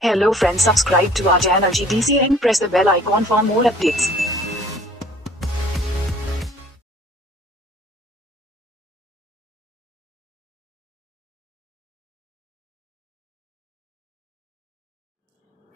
Hello friends subscribe to our channel GDC and press the bell icon for more updates.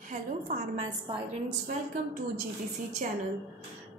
Hello pharma aspirants, welcome to GDC channel.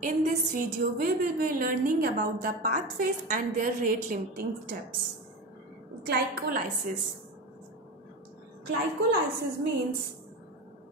In this video, we will be learning about the pathways and their rate limiting steps. Glycolysis. Glycolysis means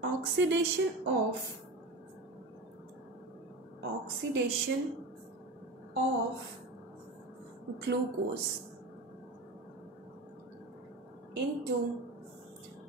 oxidation of oxidation of glucose into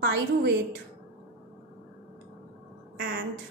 pyruvate and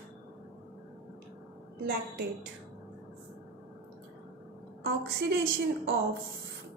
lactate. Oxidation of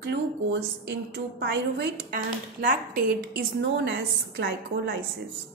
glucose into pyruvate and lactate is known as glycolysis.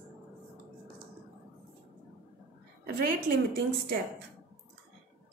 Rate limiting step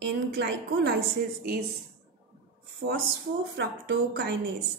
in glycolysis is phosphofructokinase.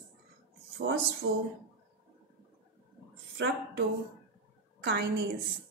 Phosphofructokinase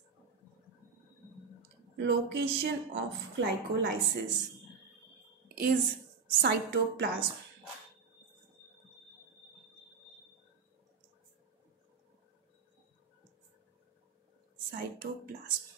location of glycolysis is cytoplasm. Cytoplasm.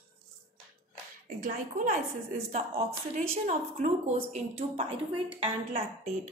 Glycolysis is the oxidation of glucose into pyruvate and lactate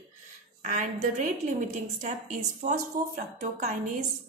and the rate limiting step is phosphofructokinase.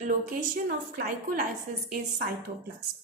Location of glycolysis is cytoplasm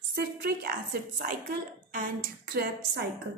citric acid cycle and Krebs cycle.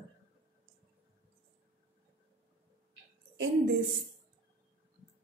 In this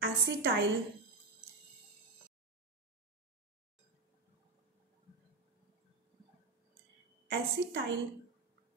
acetyl acetyl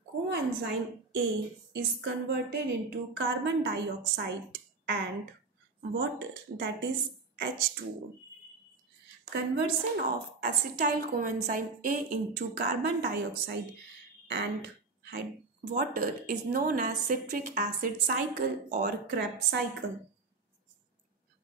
coenzyme A is converted into carbon dioxide and water that is H2O. Conversion of acetyl coenzyme A into carbon dioxide and water is known as citric acid cycle or Krebs cycle.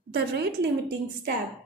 The rate limiting step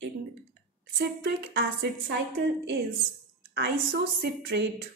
in citric acid cycle is isocitrate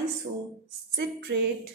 isocitrate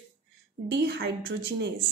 dehydrogenase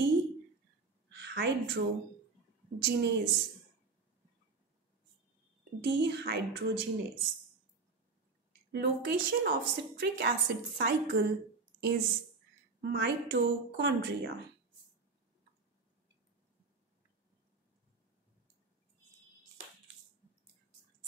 dehydrogenase dehydrogenase. Location of citric acid cycle is mitochondria.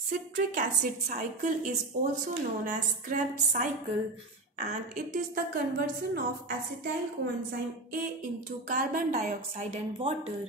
Citric acid cycle is also known as Krebs cycle and it is the conversion of acetyl coenzyme A into carbon dioxide and water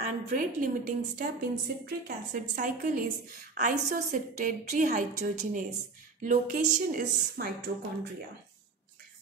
and rate limiting step in citric acid cycle is isocitrate dehydrogenase. Location is mitochondria.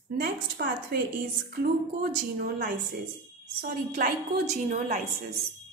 Next pathway is glucogenolysis. Sorry, glycogenolysis.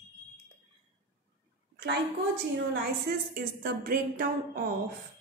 Glycogenolysis is the breakdown of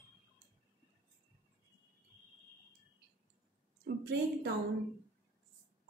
breakdown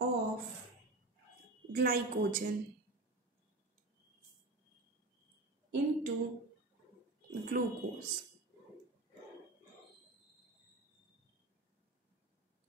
of glycogen into glucose.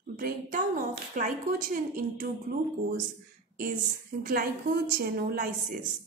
Breakdown of glycogen into glucose is glycogenolysis.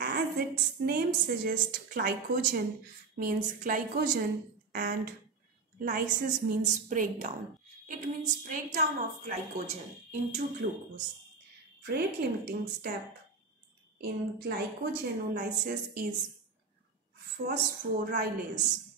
As its name suggests, glycogen means glycogen and lysis means breakdown. It means breakdown of glycogen into glucose. Rate limiting step in glycogenolysis is phosphorylase.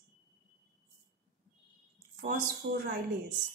Phosphorylase.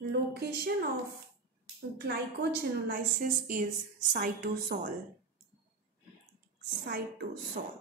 Location of glycogenolysis is cytosol. Cytosol.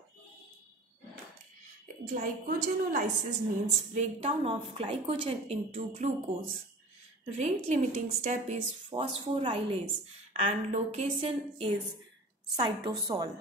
Glycogenolysis means breakdown of glycogen into glucose. Rate limiting step is phosphorylase and location is cytosol.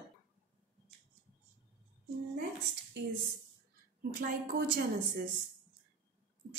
Next is glycogenesis.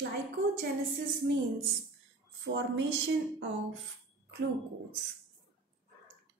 Glycogenesis means formation of glucose.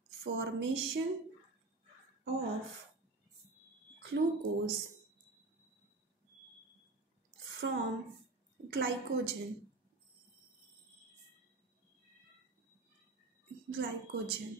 Formation of glucose from glycogen. Glycogen.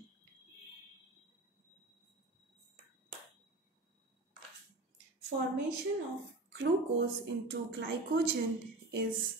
Formation of glucose into glycogen is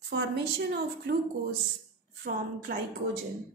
formation of glucose from glycogen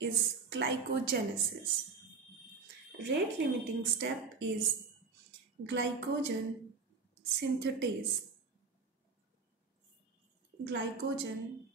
is glycogenesis. Rate limiting step is glycogen synthetase glycogen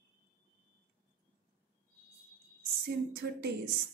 synthetase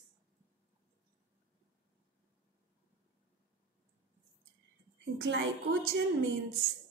glycogen means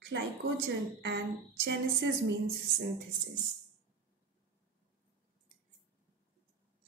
glycogen and genesis means synthesis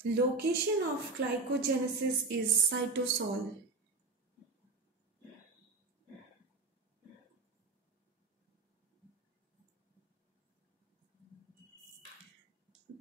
location of glycogenesis is cytosol.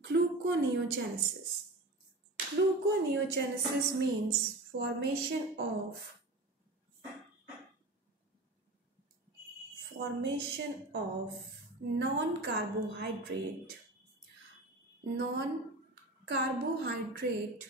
Gluconeogenesis. Gluconeogenesis means formation of formation of non-carbohydrate non-carbohydrate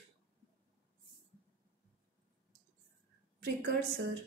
precursor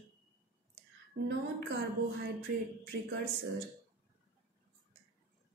non-carbohydrate precursor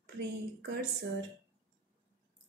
precursor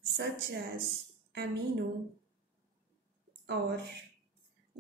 such as amino or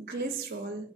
glycerol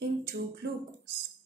into glucose.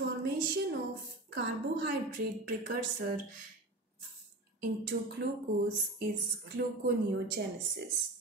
Formation of carbohydrate precursor into glucose is gluconeogenesis.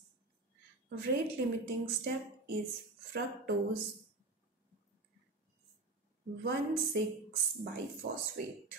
Rate limiting step is fructose 1,6 biphosphate.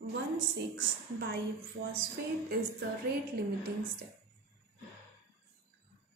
1,6 biphosphate is the rate limiting step.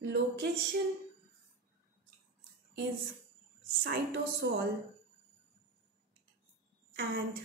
Location is cytosol and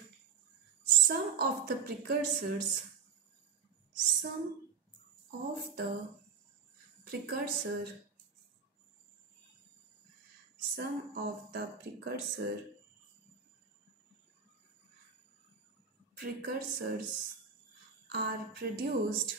some of the precursors some of the precursor some of the precursor precursors are produced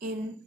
in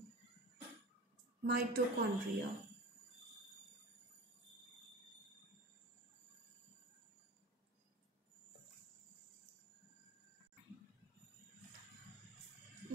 mitochondria.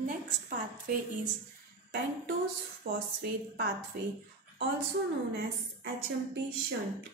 Next pathway is pentose phosphate pathway also known as HMP shunt.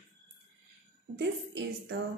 This is the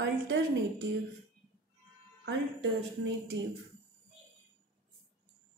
alternative alternative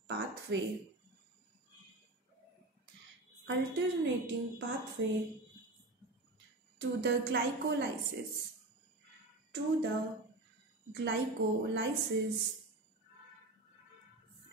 pathway alternating pathway to the glycolysis to the glycolysis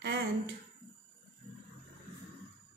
and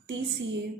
TCA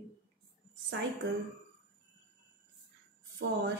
cycle for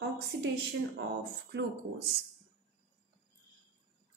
oxidation of glucose.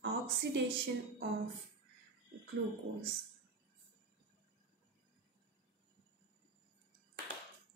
Oxidation of glucose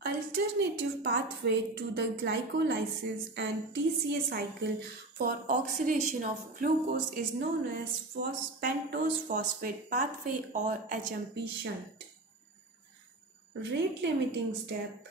alternative pathway to the glycolysis and TCA cycle for oxidation of glucose is known as pentose phosphate pathway or HMP shunt. Rate limiting step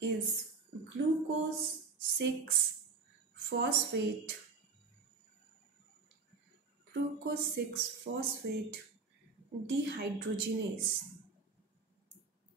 is glucose 6 phosphate glucose 6 phosphate dehydrogenase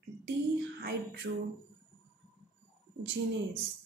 dehydrogenase.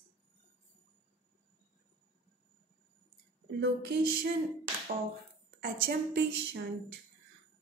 Location of HMP shunt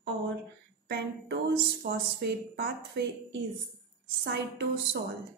or pentose phosphate pathway is cytosol.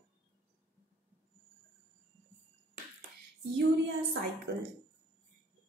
Urea cycle.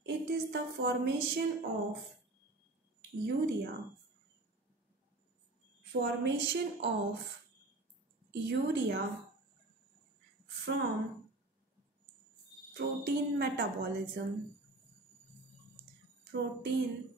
It is the formation of urea. Formation of urea from protein metabolism protein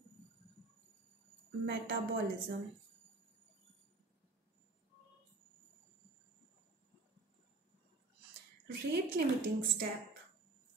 metabolism. Rate limiting step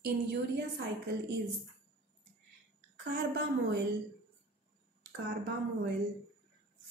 in urea cycle is carbamoyl carbamoyl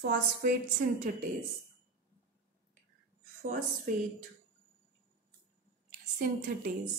phosphate synthetase phosphate synthetase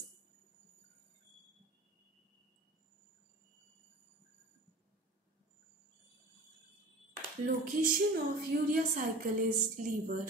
location of urea cycle is liver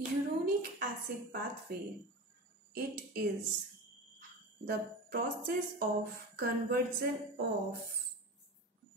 uronic acid pathway. It is the process of conversion of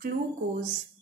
glucose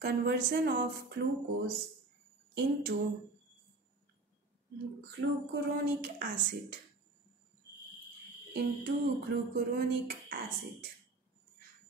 conversion of glucose into glucuronic acid. Into glucuronic acid.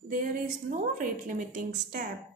There is no rate limiting step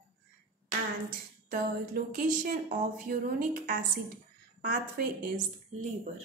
and the location of uronic acid pathway is liver.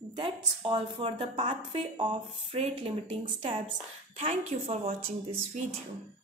That's all for the pathway of rate limiting steps. Thank you for watching this video